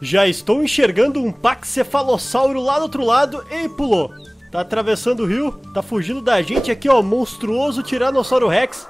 Já estou enxergando um paxcefalossauro lá do outro lado. Ei, pulou. Tá atravessando o rio, tá fugindo da gente aqui, ó. Monstruoso Tiranossauro Rex.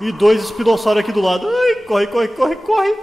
E dois espinossauros aqui do lado. Ai, corre, corre, corre, corre.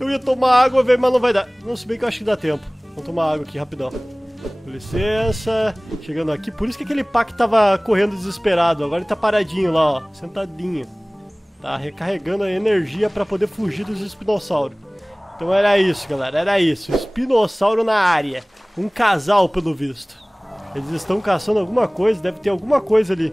Eu ia tomar água, velho, mas não vai dar. Não, se bem que eu acho que dá tempo. Vamos tomar água aqui, rapidão. Com licença. Chegando aqui. Por isso que aquele pack tava correndo desesperado. Agora ele tá paradinho lá, ó. Sentadinho. Tá recarregando a energia pra poder fugir dos espinossauros. Então era isso, galera. Era isso. Espinossauro na área. Um casal, pelo visto. Eles estão caçando alguma coisa. Deve ter alguma coisa ali.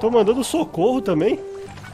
Tô mandando socorro também.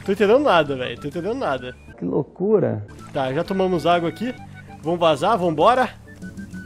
Tô entendendo nada, velho. Tô entendendo nada. Que loucura. Tá, já tomamos água aqui. Vamos vazar, vambora.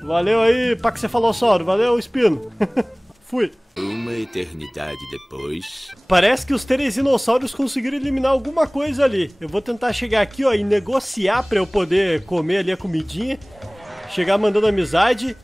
Valeu aí, Paxcefalossauro. Valeu, Espino. Fui. Uma eternidade depois. Parece que os teresinossauros conseguiram eliminar alguma coisa ali. Eu vou tentar chegar aqui, ó, e negociar pra eu poder comer ali a comidinha. Chegar mandando amizade.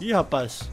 Ih, rapaz.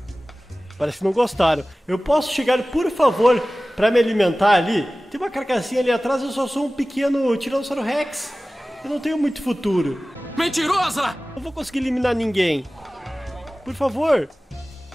Parece que não gostaram. Eu posso chegar, por favor, pra me alimentar ali? Tem uma carcassinha ali atrás, eu só sou um pequeno Tiranossauro Rex. Eu não tenho muito futuro. Mentirosa! Não vou conseguir eliminar ninguém. Por favor,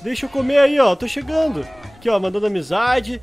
deixa eu comer aí, ó. Tô chegando. Aqui, ó, mandando amizade.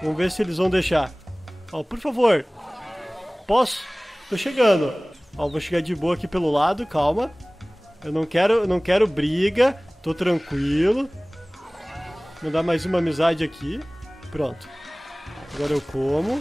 Vamos ver se eles vão deixar. Ó, por favor. Posso? Tô chegando. Ó, vou chegar de boa aqui pelo lado, calma. Eu não quero, eu não quero briga. Tô tranquilo. Mandar mais uma amizade aqui. Pronto. Agora eu como.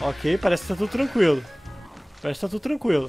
Ok, parece que tá tudo tranquilo. Parece que tá tudo tranquilo.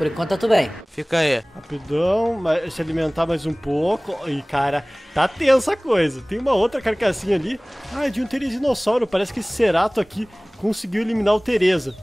Por enquanto tá tudo bem. Fica aí. Rapidão, mas- se alimentar mais um pouco. E cara, tá tensa a coisa. Tem uma outra carcassinha ali. Ah, é de um Teresinossauro. Parece que esse Cerato aqui conseguiu eliminar o Teresa.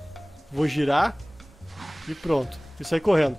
Vou girar. E pronto. E sair correndo.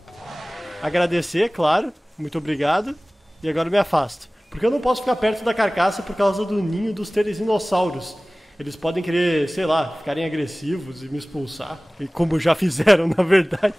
Agradecer, claro. Muito obrigado. E agora eu me afasto. Porque eu não posso ficar perto da carcaça por causa do ninho dos Teresinossauros. Eles podem querer, sei lá, ficarem agressivos e me expulsar. E como já fizeram, na verdade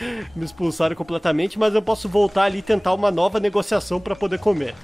me expulsaram completamente, mas eu posso voltar ali e tentar uma nova negociação pra poder comer.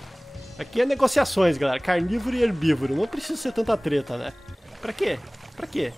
Aqui é negociações, galera, carnívoro e herbívoro, não precisa ser tanta treta, né? Pra quê? Pra quê?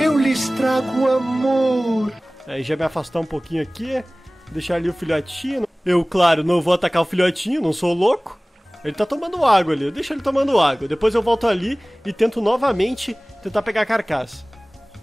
Eu lhes trago amor. Aí já me afastar um pouquinho aqui, deixar ali o filhotinho. Eu, claro, não vou atacar o filhotinho, não sou louco. Ele tá tomando água ali, deixa ele tomando água. Depois eu volto ali e tento novamente tentar pegar a carcaça.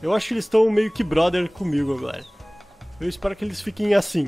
Eu acho que eles estão meio que brother comigo agora. Eu espero que eles fiquem assim.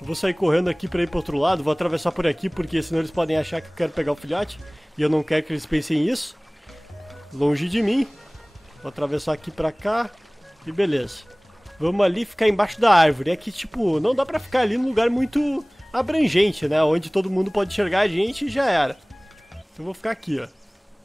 Eu vou sair correndo aqui pra ir pro outro lado, vou atravessar por aqui porque senão eles podem achar que eu quero pegar o filhote. E eu não quero que eles pensem isso. Longe de mim. Vou atravessar aqui pra cá. E beleza. Vamos ali ficar embaixo da árvore. É que, tipo, não dá pra ficar ali num lugar muito abrangente, né? Onde todo mundo pode enxergar a gente e já era. Então eu vou ficar aqui, ó.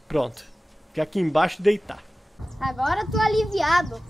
Pronto. Ficar aqui embaixo e deitar. Agora tô aliviado.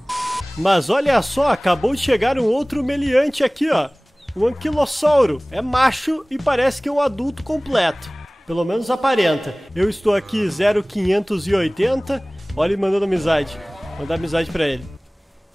Mas olha só, acabou de chegar um outro meliante aqui, ó. Um anquilossauro. É macho e parece que é um adulto completo. Pelo menos aparenta. Eu estou aqui 0580. Olha ele mandando amizade. Mandar amizade pra ele.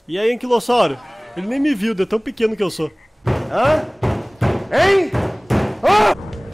E aí, anquilossauro? Ele nem me viu, de tão pequeno que eu sou. Hã? Hein?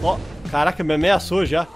Ó, caraca, me ameaçou já.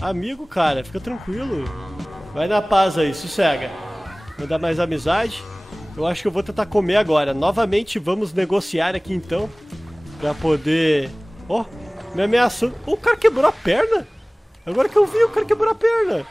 Amigo, cara, fica tranquilo. Vai na paz aí, sossega. Mandar mais amizade. Eu acho que eu vou tentar comer agora. Novamente, vamos negociar aqui então. Pra poder. Ó, me ameaçando. Ô, o cara quebrou a perna? Agora que eu vi, o cara quebrou a perna.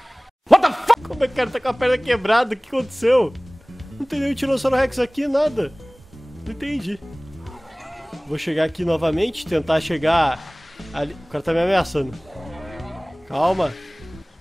What the fuck? Como é que o cara tá com a perna quebrada? O que aconteceu? Não tem nenhum Tiranossauro Rex aqui, nada. Não entendi. Vou chegar aqui novamente, tentar chegar ali. O cara tá me ameaçando. Calma.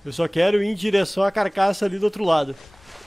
Eu só quero ir em direção à carcaça ali do outro lado.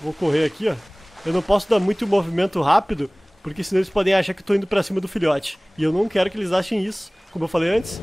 Vou correr aqui, ó. Eu não posso dar muito movimento rápido, porque senão eles podem achar que eu tô indo pra cima do filhote. E eu não quero que eles achem isso, como eu falei antes.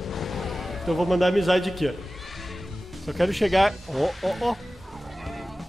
Então eu vou mandar amizade aqui, ó. Só quero chegar. Ó, ó, ó.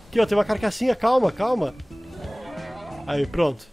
Aqui, ó, tem uma carcassinha. Calma, calma. Aí, pronto.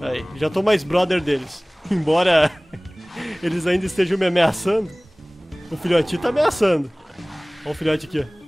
Aí, já tô mais brother deles. Embora eles ainda estejam me ameaçando. O filhotinho tá ameaçando. Olha o filhote aqui, ó.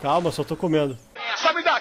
Calma, só tô comendo.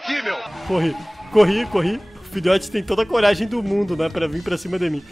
Daqui, meu. Corri, corri, corri. O filhote tem toda a coragem do mundo, né, pra vir pra cima de mim.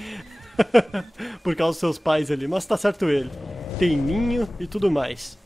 Por causa dos seus pais ali, mas tá certo ele. Tem ninho e tudo mais.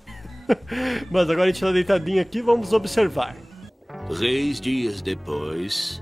mas agora a gente tá deitadinho aqui, vamos observar. Três dias depois.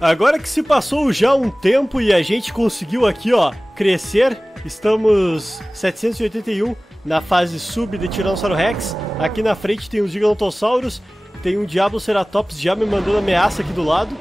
Agora que se passou já um tempo e a gente conseguiu aqui, ó, crescer, Estamos 781 na fase sub de Tiranossauro Rex. Aqui na frente tem os Giganotossauros. Tem um Diabloceratops já me mandando ameaça aqui do lado.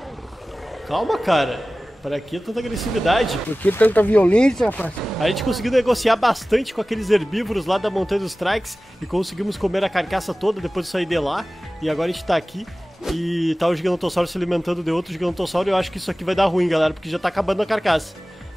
Calma, cara. Para que tanta agressividade? Por que tanta violência, rapaz? A gente conseguiu negociar bastante com aqueles herbívoros lá da Montanha dos Strikes e conseguimos comer a carcaça toda depois de sair de lá. E agora a gente tá aqui e tá o Gigantossauro se alimentando de outro Gigantossauro. Eu acho que isso aqui vai dar ruim, galera, porque já tá acabando a carcaça.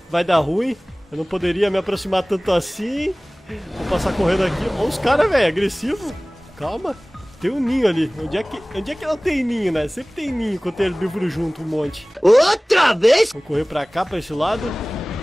Vai dar ruim. Eu não poderia me aproximar tanto assim. Vou passar correndo aqui. Olha os caras, velho, agressivo. Calma. Tem um ninho ali. Onde é, que, onde é que não tem ninho, né? Sempre tem ninho quando tem herbívoro junto, um monte. Outra vez? Vou correr pra cá, pra esse lado.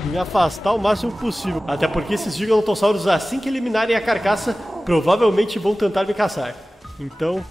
E me afastar o máximo possível. Até porque esses giganotossauros, assim que eliminarem a carcaça, provavelmente vão tentar me caçar. Então,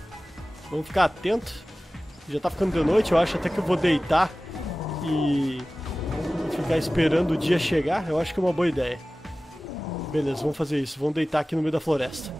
vamos ficar atento. Já tá ficando de noite, eu acho até que eu vou deitar e ficar esperando o dia chegar. Eu acho que é uma boa ideia. Beleza, vamos fazer isso. Vamos deitar aqui no meio da floresta.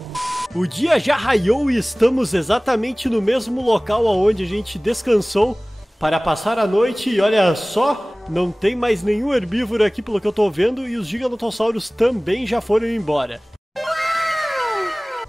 O dia já raiou e estamos exatamente no mesmo local aonde a gente descansou para passar a noite e olha só, não tem mais nenhum herbívoro aqui pelo que eu tô vendo e os giganotossauros também já foram embora.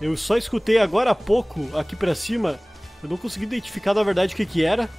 Eu só escutei agora há pouco aqui pra cima, eu não consegui identificar na verdade o que que era.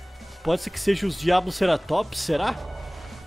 Pode ser que seja os Diabloceratops, será?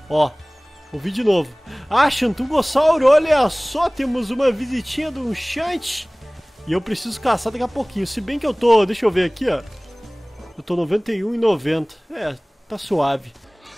Ó, ouvi de novo. Ah, Xantugossauro, olha só, temos uma visitinha do Chante. E eu preciso caçar daqui a pouquinho. Se bem que eu tô, deixa eu ver aqui, ó. Eu tô 91 e 90. É, tá suave.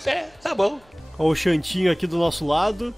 É, tá bom. Ó o Xantinho aqui do nosso lado.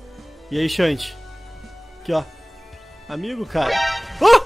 E aí, Xante? Aqui, ó. Amigo, cara. Oh!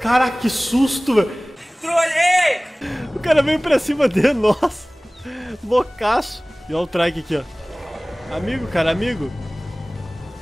Caraca, que susto, velho. Trolhei! O cara veio pra cima de nós. Loucaço. E ó o trike aqui, ó. Amigo, cara, amigo.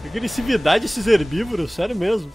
Que agressividade esses herbívoros, sério mesmo.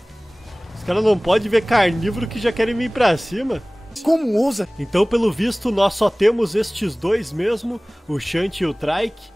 Caras não podem ver carnívoro que já querem vir pra cima. Como ousa? Então, pelo visto, nós só temos estes dois mesmo, o Shanty e o Trike.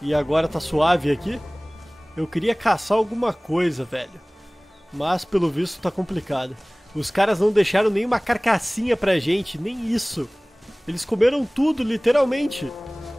E agora tá suave aqui. Eu queria caçar alguma coisa, velho. Mas, pelo visto, tá complicado. Os caras não deixaram nenhuma carcassinha pra gente, nem isso. Eles comeram tudo, literalmente.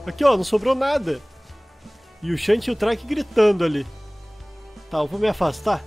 Aqui, ó, não sobrou nada. E o Shanty e o Trike gritando ali. Tá, eu vou me afastar.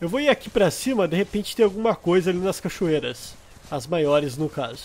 Eu vou ir aqui pra cima, de repente tem alguma coisa ali nas cachoeiras. As maiores, no caso.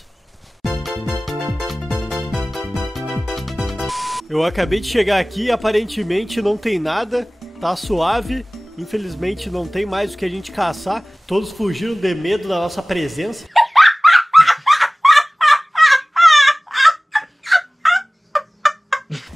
Eu acabei de chegar aqui, aparentemente não tem nada, tá suave. Infelizmente não tem mais o que a gente caçar. Todos fugiram de medo da nossa presença.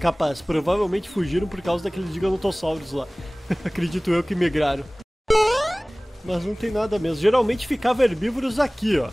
Capaz, provavelmente fugiram por causa daqueles giganotossauros lá. Acredito eu que migraram. Mas não tem nada mesmo. Geralmente ficava herbívoros aqui, ó.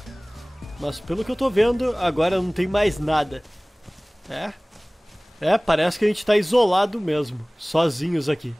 Mas pelo que eu tô vendo, agora não tem mais nada. É? É, parece que a gente tá isolado mesmo. Sozinhos aqui.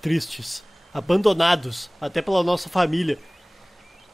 Tristes. Abandonados. Até pela nossa família.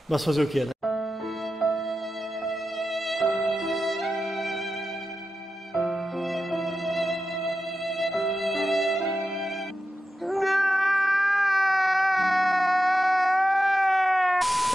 Mas fazer o que, né?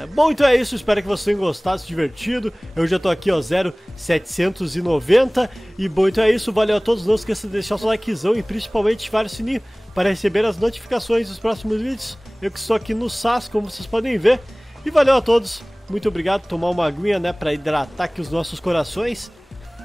Bom, então é isso, espero que vocês tenham gostado, se divertido. Eu já tô aqui, ó, 0790. E bom, então é isso, valeu a todos. Não esqueça de deixar o seu likezão e principalmente ativar o sininho para receber as notificações dos próximos vídeos. Eu que estou aqui no SAS, como vocês podem ver. E valeu a todos, muito obrigado. Tomar uma aguinha, né, para hidratar aqui os nossos corações.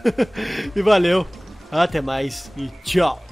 e valeu, até mais e tchau.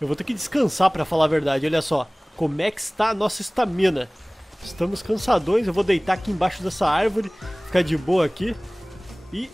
Eu vou ter que descansar para falar a verdade, olha só. Como é que está a nossa estamina? Estamos cansadões, eu vou deitar aqui embaixo dessa árvore, ficar de boa aqui e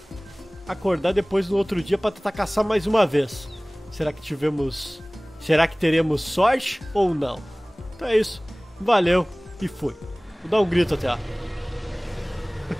acordar depois no outro dia para tentar caçar mais uma vez. Será que tivemos, será que teremos sorte ou não? Então é isso. Valeu e fui. Vou dar um grito até lá.